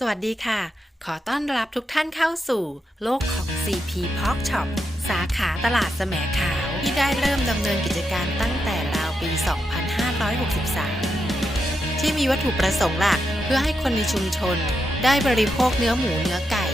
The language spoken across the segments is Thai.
สวัสดีค่ะ ขอต้อนรับทุกท่านเข้าสู่ โลกของ CP Pork Shop สาขาตลาดแสมขาว ที่ได้เริ่มดำเนินกิจการตั้งแต่ราวปี 2563 ที่มีวัตถุประสงค์หลักเพื่อให้คนในชุมชน ได้บริโภคเนื้อหมูเนื้อไก่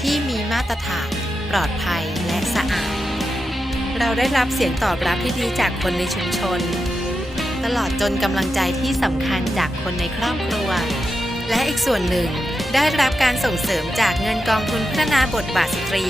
ที่มีมาตรฐาน ปลอดภัยและสะอาด เราได้รับเสียงตอบรับที่ดีจากคนในชุมชน ตลอดจนกำลังใจที่สำคัญจากคนในครอบครัว และอีกส่วนหนึ่ง ได้รับการส่งเสริมจากเงินกองทุนพัฒนาบทบาทสตรี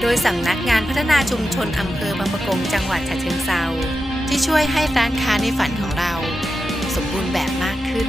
โดยสำนักงานพัฒนาชุมชนอำเภอบางปะกงจังหวัดฉะเชิงเซาที่ช่วยให้ร้านค้าในฝันของเรา สมบูรณ์แบบมากขึ้น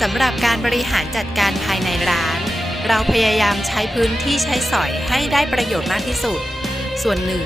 สำหรับการบริหารจัดการภายในร้าน เราพยายามใช้พื้นที่ใช้สอยให้ได้ประโยชน์มากที่สุด ส่วนหนึ่ง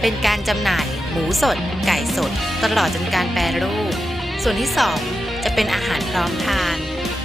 เป็นการจำหน่ายหมูสด ไก่สด ตลอดจนการแปรรูป ส่วนที่ 2 จะเป็นอาหารพร้อมทาน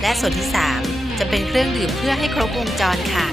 และส่วนที่ 3 จะเป็นเครื่องดื่มเพื่อให้ครบวงจรค่ะ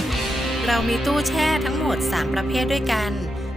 เรามีตู้แช่ทั้งหมด 3 ประเภทด้วยกัน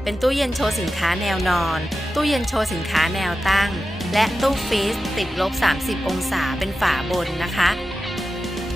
เป็นตู้เย็นโชว์สินค้าแนวนอน ตู้เย็นโชว์สินค้าแนวตั้ง และตู้ฟรีซติดลบ 30 องศาเป็นฝาบนนะคะ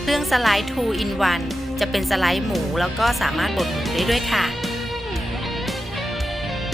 เครื่องสไลด์ 2 in 1 จะเป็นสไลด์หมูแล้วก็สามารถบดหมูได้ด้วยค่ะ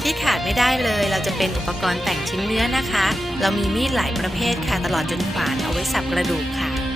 ที่ขาดไม่ได้เลยเราจะเป็นอุปกรณ์แต่งชิ้นเนื้อนะคะ เรามีมีดหลายประเภทค่ะตลอดจนขวานเอาไว้สับกระดูกค่ะ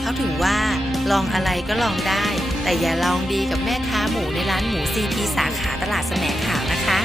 เขาถึงว่าลองอะไรก็ลองได้ แต่อย่าลองดีกับแม่ค้าหมูในร้านหมู CP สาขาตลาดแสมขาวนะคะ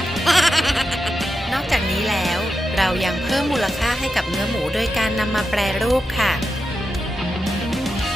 นอกจากนี้แล้ว เรายังเพิ่มมูลค่าให้กับเนื้อหมูโดยการนำมาแปรรูปค่ะ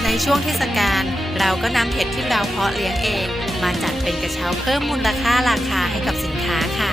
ในช่วงเทศกาลเราก็นำเห็ดที่เราเพาะเลี้ยงเอง มาจัดเป็นกระเช้าเพิ่มมูลค่าราคาให้กับสินค้าค่ะ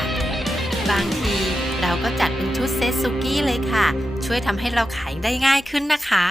บางทีเราก็จัดเป็นชุดเซตสุกี้เลยค่ะ ช่วยทำให้เราขายได้ง่ายขึ้นนะคะ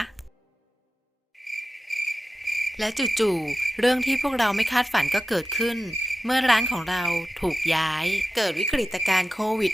และจู่ๆ เรื่องที่พวกเราไม่คาดฝันก็เกิดขึ้น เมื่อร้านของเราถูกย้าย เกิดวิกฤตการณ์โควิด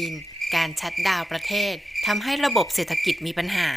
-19 การชัดดาวประเทศทำให้ระบบเศรษฐกิจมีปัญหา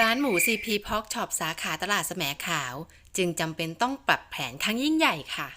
ร้านหมู CP p o อกช็อปสาขาตลาดแสมขาว จึงจำเป็นต้องปรับแผนครั้งยิ่งใหญ่ค่ะ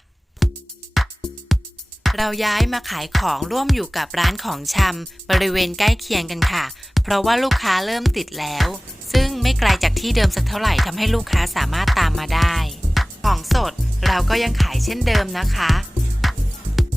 เราย้ายมาขายของร่วมอยู่กับร้านของชำบริเวณใกล้เคียงกันค่ะ เพราะว่าลูกค้าเริ่มติดแล้ว ซึ่งไม่ไกลจากที่เดิมสักเท่าไหร่ทำให้ลูกค้าสามารถตามมาได้ ของสดเราก็ยังขายเช่นเดิมนะคะ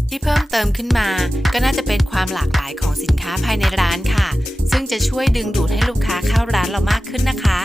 ที่เพิ่มเติมขึ้นมาก็น่าจะเป็นความหลากหลายของสินค้าภายในร้านค่ะ ซึ่งจะช่วยดึงดูดให้ลูกค้าเข้าร้านเรามากขึ้นนะคะ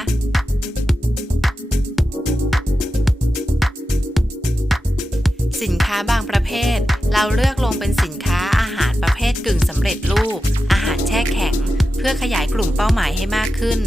สินค้าบางประเภท เราเลือกลงเป็นสินค้าอาหารประเภทกึ่งสำเร็จรูป อาหารแช่แข็ง เพื่อขยายกลุ่มเป้าหมายให้มากขึ้น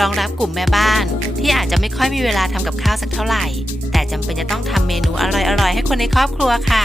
รองรับกลุ่มแม่บ้าน ที่อาจจะไม่ค่อยมีเวลาทำกับข้าวสักเท่าไหร่ แต่จำเป็นจะต้องทำเมนูอร่อยๆ ให้คนในครอบครัวค่ะ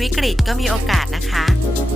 วิกฤตก็มีโอกาสนะคะ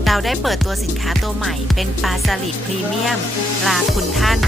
เราได้เปิดตัวสินค้าตัวใหม่ เป็นปลาสลิดพรีเมียมปลาคุณท่าน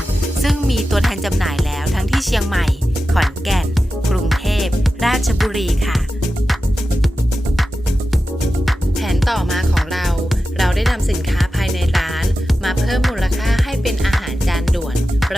ซึ่งมีตัวแทนจำหน่ายแล้วทั้งที่เชียงใหม่ ขอนแก่น กรุงเทพ ราชบุรีค่ะ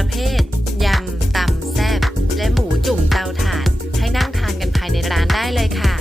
ประเภท ยำตำแซ่บและหมูจุ่มเตาถ่าน ให้นั่งทานกันภายในร้านได้เลยค่ะ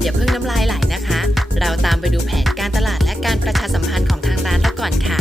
อย่าเพิ่งน้ำลายไหลนะคะ เราตามไปดูแผนการตลาดและการประชาสัมพันธ์ของทางร้านเราก่อนค่ะ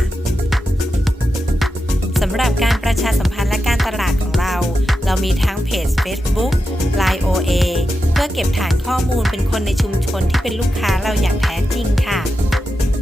สำหรับการประชาสัมพันธ์และการตลาดของเรา เรามีทั้งเพจ Facebook Line OA เพื่อเก็บฐานข้อมูลเป็นคนในชุมชนที่เป็นลูกค้าเราอย่างแท้จริงค่ะ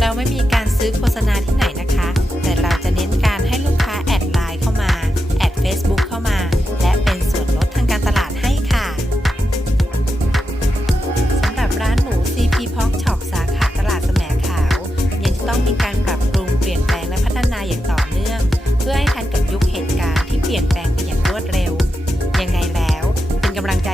เราไม่มีการซื้อโฆษณาที่ไหนนะคะ แต่เราจะเน้นการให้ลูก